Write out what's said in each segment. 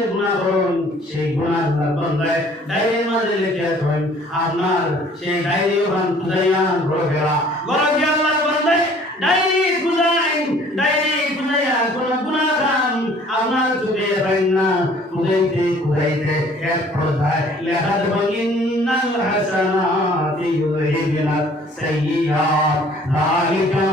যে গুনাহ করুন সেই আল্লাহ বান্দায় ডায়েরির মাঝে লিখে থাকেন আপনার সেই ডায়েরি ওখান খুঁজাইয়ান ঘরে ফেরা ঘরে গিয়ে আল্লাহ বান্দায় ডায়েরি খুঁজাই ডায়েরি খুঁজাইয়া কোন গুনাহ খান আপনার চোখে পাইন না। খুঁজাইতে খুঁজাইতে এক পর্দায় লেখা দেবেন ইন্নাল হাসানাতি ইউযহিবনা সাইয়্যাত যালিকা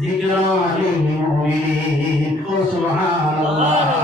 যিকরা লিল মুমিনিন। সুবহানাল্লাহ।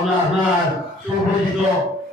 আমরা আপনার সুপরিচিত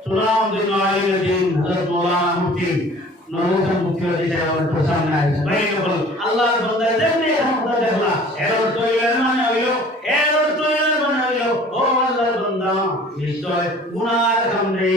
সুনামধন্য আলিমের দিন, হযরত মাওলানা মুফতি নরুদ্দিন মুফতি সাহেবের তো সামনে আল্লাহর বান্দা দেখলে আমরা দেখলা এর তো ইলান মানে হইল এর তো ইলান মানে হইল ও আল্লাহর বান্দা নিশ্চয় গুনাহ কামরে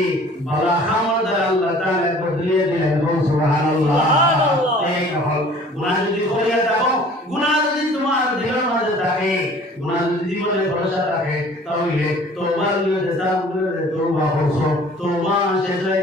বালা হামদার আল্লাহ তাআলা বদলিয়ে দিলেন ও সুবহানাল্লাহ সুবহানাল্লাহ। এই হল গুনাহ যদি করিয়া থাকো গুনাহ যদি তোমার দিলের মাঝে থাকে গুনাহ যদি জীবনে ভরসা থাকে তাহলে তোমার যা গুনাহ তোবা করছ তোবা শেষে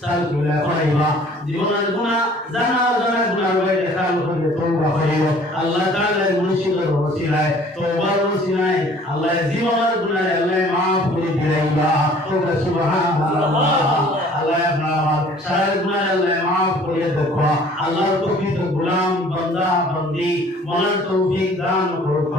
সালগুলা করাইবা। জীবনের গুণা, জানা জানা গুণার বাইরে করে তওবা করিব আল্লাহ তাআলা মুর্শিদের ওসিলায় তওবার ওসিলায় আল্লাহ জীবনের গুনাহ আল্লাহ maaf করে দিলাইবা। তোবা সুবহানাল্লাহ। আল্লাহ আপনার সারা গুনাহ আল্লাহ maaf করে দেখো। আল্লাহর প্রকৃত গোলাম, বান্দা, বান্দি, মনের তৌফিক দান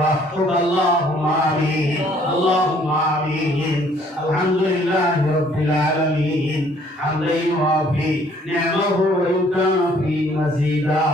واحفظ اللهم آمين اللهم آمين الحمد لله رب العالمين حمدا يوافي نعمه ويكرم في مزيدا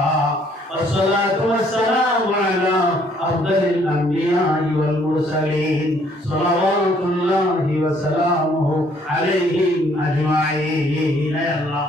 والصلاة والسلام على أفضل الأنبياء والمرسلين صلوات الله وسلامه عليهم أجمعين يا الله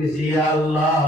গেছি আল্লাহ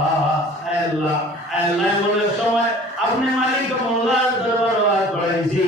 আল্লাহ আল্লাহ। বলে, সময়, আপনি মালিক মোল্লার দরবার করাইছি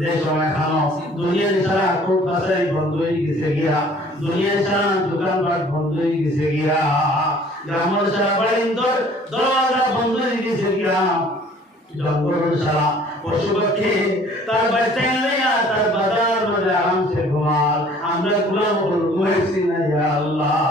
যে সময় খানো দুনিয়া ছাড়া খুব কাছাই বন্ধ হয়ে গেছে গিয়া দুনিয়া ছাড়া বন্ধ হয়ে গেছে গিয়া ছাড়া বন্ধ হয়ে গেছে গিয়া ছাড়া পশু তার বাচ্চা লইয়া তার বাজার মধ্যে আরামসে আমরা গুলাম ঘুমাইছি না ইয়া আল্লাহ।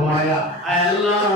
না ঘুমায়া আয় আল্লাহ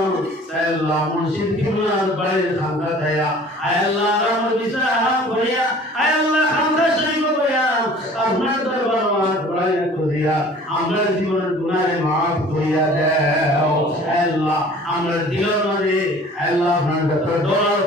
আয় আল্লাহ মুর্শিদ কিবলার বাড়ির খান্দা দেয়া আয় আল্লাহ আমার বিচার হারাম করিয়া আয় আল্লাহ খান্দা শরীফ করিয়া আপনার দরবার মাঠ বড়াইয়া করিয়া আমরা জীবনের গুনাহে মাফ করিয়া দেও আয় আল্লাহ, আমরা দিলের মাঝে আল্লাহ, আপনার যত ডলার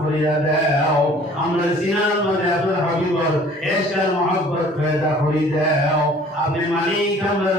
করিয়া দেও, আমরা সিনার মাঝে আপনার হাবিবর এশকার মহব্বত পয়দা করি দেও, আপনি মালিক, আমরা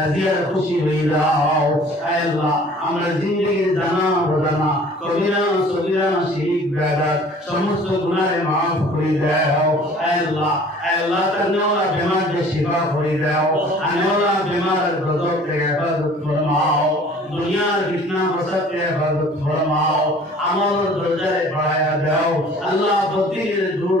রাজিয়ার খুশি হয়ে দাও আয় আল্লাহ আমরা জিন্দগির জানা বোঝানা কবিরা সবিরা শিরিক বেদাত সমস্ত গুনাহে মাফ করে দাও আয় আল্লাহ আয় আল্লাহ তানেওয়ালা বেমার যে শিফা করে দাও আনেওয়ালা বেমার গজব থেকে হেফাজত ফরমাও দুনিয়ার ফিতনা ফসাদ থেকে হেফাজত ফরমাও আমল দরজায় বাড়ায়া দাও আল্লাহ বদিনের দূর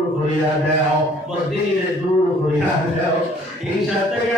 করিয়া দাও বদিনের দূর করিয়া দাও হিংসা থেকে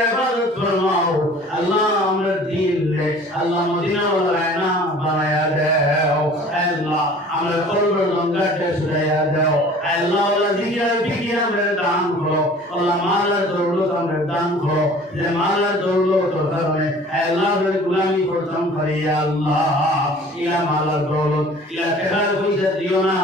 আল্লাহ মদিনা ওয়ালা বানায়া দাও। আল্লাহ, আমরা কলবের লঙ্কাটা সুরাইয়া দাও। আল্লাহ ওয়ালা জিকির বিকির আমরা দান করো। আল্লাহ, মালার দৌলত আমরা দান করো। যে মালার দৌলত কারণে আল্লাহ গুলামি করতাম করিয়া আল্লাহ। ইয়া মালার দৌলত, ইয়া টেকার পয়সা দিও না।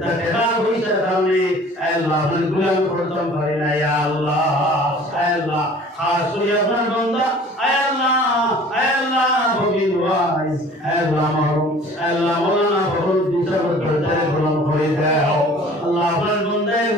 তা টেকার পয়সার কারণে আল্লাহ গুলামি করতাম করি না, ইয়া আল্লাহ। আল্লাহ, খাস করে আপনার আল্লাহ আয় আল্লাহ মাওলানা ফখরুল বিচার দরজায় গ্রহণ করে দাও আল্লাহ আপনার বান্দায়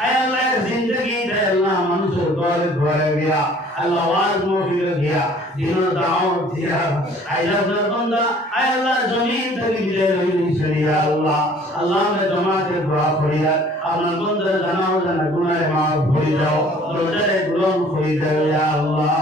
আয় আল্লাহ জিন্দগি দেয় আল্লাহ মানুষের ঘরে ঘরে গিয়া আল্লাহ ওয়াজ মহফিলে গিয়া দিনের দাওয়াত দিয়া আয় আপনার বান্দা আল্লাহ জমিন থেকে বিদায় হইছে ইয়া আল্লাহ আল্লাহ জানাও জানা গুনাহে মাফ করে দাও দরজায় গ্রহণ করে দাও আল্লাহ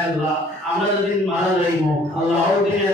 আল্লাহ আমরা যদি মারা যাইব। আল্লাহ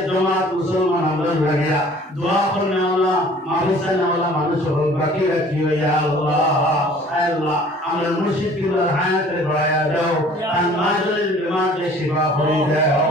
জমাত মুসলমান আমরা লাগিয়া দোয়া করনে আল্লাহ মাহফিসান আল্লাহ মানুষ হল, বাকি রাখিও ইয়া আল্লাহ আল্লাহ, আমরা মুর্শিদ কিবলার হায়াতে বাড়ায়া দাও। আর মাঝের বিমানে শিফা করে দাও।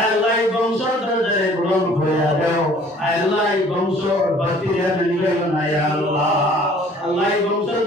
আল্লাহ, এই বংশ দরজায় গ্রহণ করে দাও। আল্লাহ, এই বংশ বাতি রেখে নিবেন না আল্লাহ। আল্লাহ, এই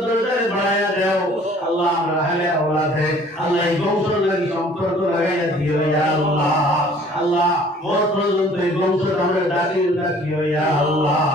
দরজায় বাড়ায়া দাও। আল্লাহ আমরা হালে আল্লাহ, এই ডাকি ডাকি ইয়া আল্লাহ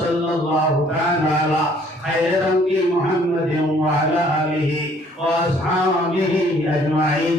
সাল্লাল্লাহু তাআলা আলা খায়রি খালকি মুহাম্মাদিন ওয়া আলা আলিহি ওয়া আসহাবিহি আজমাইন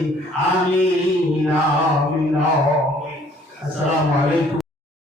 আমিন আমিন আসসালামু আলাইকুম